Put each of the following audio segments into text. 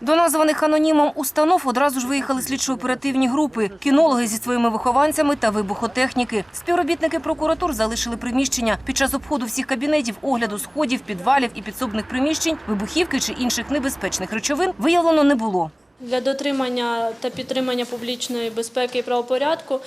До названих анонімом установ одразу ж виїхали слідчо-оперативні групи, кінологи зі своїми вихованцями та вибухотехніки. Співробітники прокуратур залишили приміщення. Під час обходу всіх кабінетів, огляду сходів, підвалів і підсобних приміщень, вибухівки чи інших небезпечних речовин виявлено не було. Для дотримання та підтримання публічної безпеки і правопорядку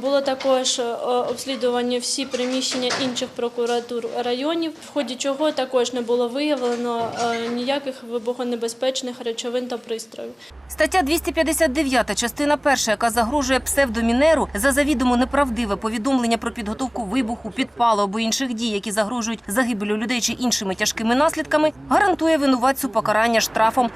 було також е, обслідувані всі приміщення інших прокуратур районів, в ході чого також не було виявлено е, ніяких вибухонебезпечних речовин та пристроїв. Стаття 259, частина перша, яка загрожує псевдомінеру за завідомо неправдиве повідомлення про підготовку вибуху, підпалу або інших дій, які загрожують загибелю людей чи іншими тяжкими наслідками, гарантує винуватцю покарання штрафом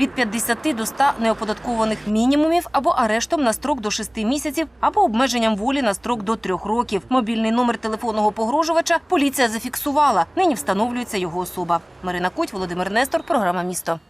від 50 до 100 неоподаткованих мінімумів або арештом на строк до 6 місяців, або обмеженням волі на строк до 3 років. Мобільний номер телефонного погрожувача поліція зафіксувала. Нині встановлюється його особа. Марина Куть, Володимир Нестор, програма Місто.